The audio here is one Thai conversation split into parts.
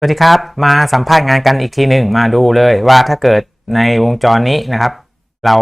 สวัสดีครับ มาสัมภาษณ์งานกันอีกทีหนึ่งมาดูเลยว่าถ้าเกิดในวงจรนี้นะครับ เรา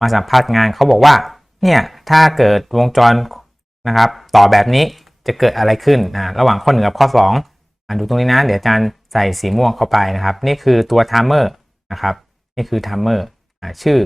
มาสัมภาษณ์งานเขาบอกว่าเนี่ยถ้าเกิดวงจรนะครับ ต่อแบบนี้จะเกิดอะไรขึ้นอ่าระหว่างข้อหนึ่งกับข้อ2อ่าดูตรงนี้นะ เดี๋ยวอาจารย์ใส่สีม่วงเข้าไปนะครับ นี่คือตัวไทม์เมอร์นะครับ นี่คือไทม์เมอร์อ่าชื่อ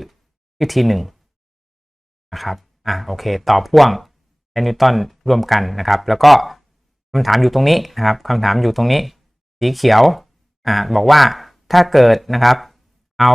ชื่อทีหนึ่งนะครับอ่าโอเค ต่อพ่วงและนิวตันร่วมกันนะครับ แล้วก็คำถามอยู่ตรงนี้นะครับคำถามอยู่ตรงนี้ สีเขียวอ่าบอกว่าถ้าเกิดนะครับ เอา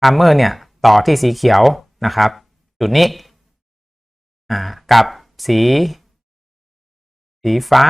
พาร์เมอร์เนี่ยต่อที่สีเขียวนะครับ จุดนี้อ่ากับสี สีฟ้า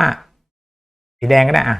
สีแดงก็ได้อะ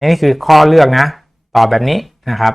นี่คือข้อเลือกนะ ต่อแบบนี้นะครับ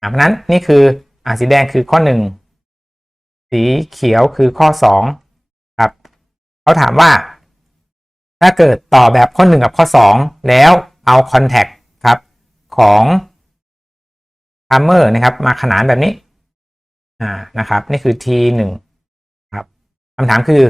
อ่าเพราะนั้นนี่คืออ่าสีแดงคือข้อหนึ่งสีเขียวคือข้อสองครับเขาถามว่า ถ้าเกิดต่อแบบข้อ 1 กับข้อ 2 แล้วเอาคอนแทคครับของทามเมอร์นะครับ มาขนานแบบนี้อ่านะครับ นี่คือ t 1ครับคำถามคือ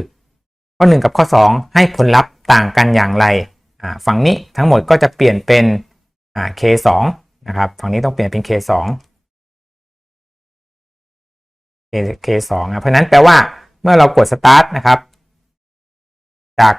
ข้อ 1 กับข้อ 2 ให้ผลลัพธ์ต่างกันอย่างไรอ่าฝั่งนี้ทั้งหมดก็จะเปลี่ยนเป็นอ่า k 2นะครับฝั่งนี้ต้องเปลี่ยนเป็น k 2 k k 2นะเพราะนั้นแปลว่าเมื่อเรากด start นะครับ จาก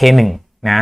K1 นะ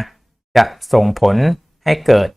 จะส่งผลให้เกิด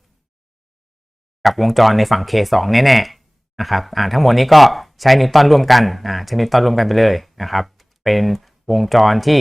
กับวงจรในฝั่ง K2 แน่ๆนะครับอ่าทั้งหมดนี้ก็ใช้นิวตันร่วมกันอ่าใช้นิวตันร่วมกันไปเลยนะครับ เป็นวงจรที่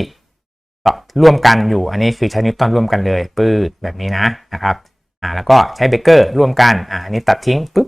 ต่อร่วมกันอยู่ อันนี้คือใช้นิวตันร่วมกันเลยปืดแบบนี้นะนะครับอ่าแล้วก็ใช้เบเกอร์ร่วมกันอ่าอันนี้ตัดทิ้งปุ๊บ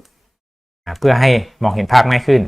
อ่าเพื่อให้มองเห็นภาพง่ายขึ้น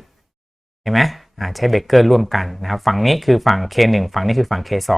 เห็นไหมอ่าใช้เบเกอร์ร่วมกันนะครับ ฝั่งนี้คือฝั่ง K1 ฝั่งนี้คือฝั่ง K2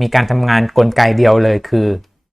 มีการทำงานกลไกเดียวเลยคือ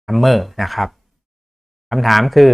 ทัมเมอร์นะครับคำถามคือ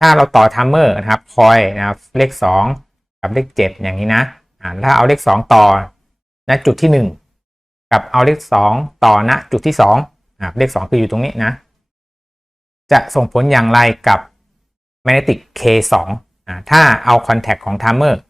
ถ้าเราต่อทัมเมอร์นะครับคอยนะครับเลข 2 กับเลข 7 อย่างนี้นะอ่าถ้าเอาเลข 2 ต่อณจุดที่ 1 กับเอาเลข 2 ต่อณจุดที่2อ่าเลข 2 คืออยู่ตรงนี้นะ จะส่งผลอย่างไรกับ magnetic K2 อ่าถ้าเอาคอนแทคของทัมเมอร์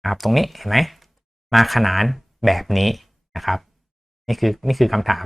นะครับตรงนี้เห็นไหมมาขนานแบบนี้นะครับ นี่คือนี่คือคำถาม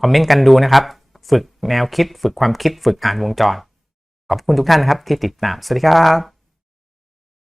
คอมเมนต์กันดูนะครับ ฝึกแนวคิด ฝึกความคิด ฝึกอ่านวงจร ขอบคุณทุกท่านนะครับที่ติดตาม สวัสดีครับ